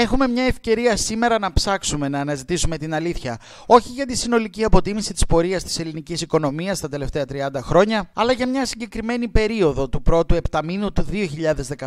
Έχουμε μια ευκαιρία σήμερα να ψάξουμε να αναζητήσουμε την αλήθεια. Όχι για τη συνολική αποτίμηση της πορείας της ελληνικής οικονομίας τα τελευταία 30 χρόνια, αλλά για μια συγκεκριμένη περίοδο του πρώτου επταμήνου του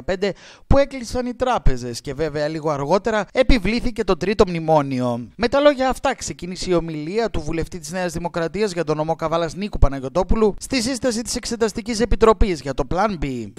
2015 που έκλεισαν οι τράπεζες και βέβαια λίγο αργότερα επιβλήθηκε το τρίτο μνημόνιο. Με τα λόγια αυτά ξεκίνησε η ομιλία του βουλευτή της Νέας Δημοκρατίας για τον νομό Καβάλα Νίκου Παναγιοτόπουλου στη σύσταση της Εξεταστικής Επιτροπής για το Plan B.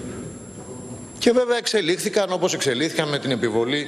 Και βέβαια εξελίχθηκαν όπως εξελίχθηκαν με την επιβολή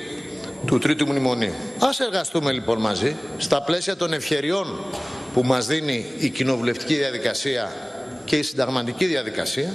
του Τρίτου Μνημονίου. Ας εργαστούμε λοιπόν μαζί στα πλαίσια των ευκαιριών που μας δίνει η κοινοβουλευτική διαδικασία και η συνταγματική διαδικασία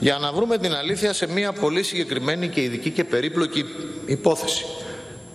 για να βρούμε την αλήθεια σε μια πολύ συγκεκριμένη και ειδική και περίπλοκη υπόθεση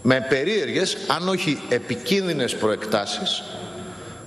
με περίεργες, αν όχι επικίνδυνες προεκτάσεις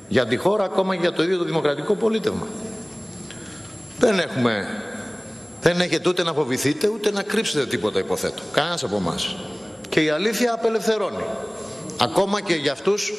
για τη χώρα ακόμα και για το ίδιο το δημοκρατικό πολίτευμα. Δεν έχουμε δεν έχετε ούτε να φοβηθείτε ούτε να κρύψετε τίποτα υποθέτω. Κανένας από εμάς. Και η αλήθεια απελευθερώνει. Ακόμα και για αυτούς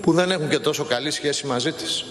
που δεν έχουν και τόσο καλή σχέση μαζί της.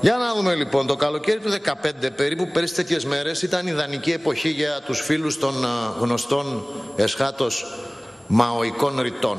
Για να δούμε λοιπόν, το καλοκαίρι του 2015, περίπου πέρυσι τέτοιες μέρες, ήταν ιδανική εποχή για τους φίλους των γνωστών εσχάτως μαοικών ρητών.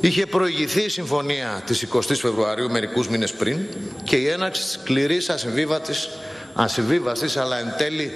Είχε προηγηθεί η συμφωνία της 20 Φεβρουαρίου μερικούς μήνες πριν και η έναρξη της σκληρής ασυμβίβατης ασυμβίβαστης αλλά εν τέλει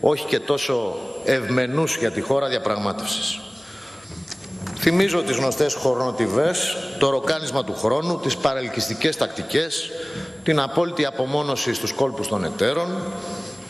όχι και τόσο ευμενούς για τη χώρα διαπραγμάτευσης. Θυμίζω τις γνωστές χρονοτιβές, το ροκάνισμα του χρόνου, τις παρελκυστικές τακτικές, την απόλυτη απομόνωση στους κόλπους των εταίρων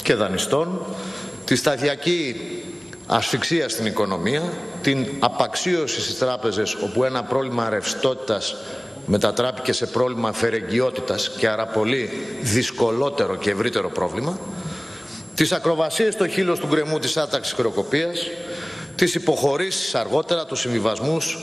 και δανειστών, τη σταδιακή ασφυξία στην οικονομία, την απαξίωση στις τράπεζες όπου ένα πρόβλημα ρευστότητας μετατράπηκε σε πρόβλημα φερεγγιότητας και άρα πολύ δυσκολότερο και ευρύτερο πρόβλημα, τις ακροβασίες στο χείλος του γκρεμού της άταξης χρεοκοπίας, τις υποχωρήσεις αργότερα, τους συμβιβασμούς,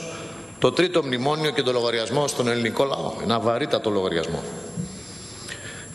το τρίτο μνημόνιο και το λογαριασμό στον ελληνικό λαό, ένα βαρύτατο λογαριασμό.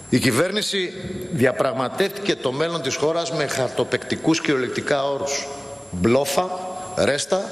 Η κυβέρνηση διαπραγματεύτηκε το μέλλον της χώρας με χαρτοπεκτικούς κυριολεκτικά όρους. Μπλόφα, ρέστα,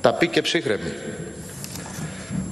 ταπί και ψύχρεμη.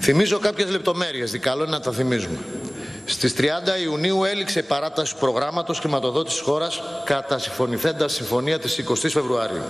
Θυμίζω κάποιες λεπτομέρειες, δικαλώ να τα θυμίζουμε. Στις 30 Ιουνίου έληξε η παράταση προγράμματος χρηματοδότησης χώρας κατά συμφωνηθέντα συμφωνία της 20 Φεβρουαρίου.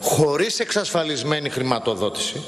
Χωρίς εξασφαλισμένη χρηματοδότηση,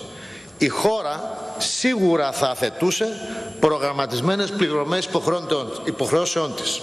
η χώρα σίγουρα θα αθετούσε προγραμματισμένες πληρωμές υποχρεώσεών της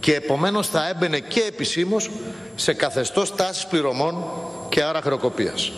και επομένως θα έμπαινε και επισήμως σε καθεστώς τάσης πληρωμών και άρα χρεοκοπίας.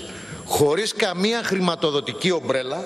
Χωρίς καμία χρηματοδοτική ομπρέλα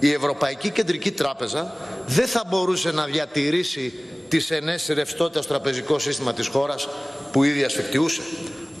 η Ευρωπαϊκή Κεντρική Τράπεζα δεν θα μπορούσε να διατηρήσει τις ενές ρευστότητας στο τραπεζικό σύστημα της χώρας που ήδη ασφικτιούσε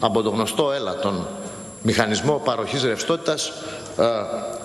από το γνωστό έλα τον μηχανισμό παροχής ρευστότητας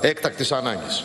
ε, έκτακτης ανάγκης.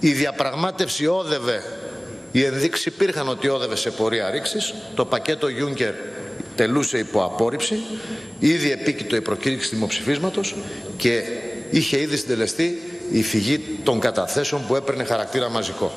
Η διαπραγμάτευση όδευε, οι ενδείξεις υπήρχαν ότι όδευε σε πορεία ρήξης, το πακέτο Juncker τελούσε υπό απόρριψη, ήδη επίκειτο η προκήρυξη δημοψηφίσματος και είχε ήδη συντελεστεί η φυγή των καταθέσεων που έπαιρνε χαρακτήρα μαζικό.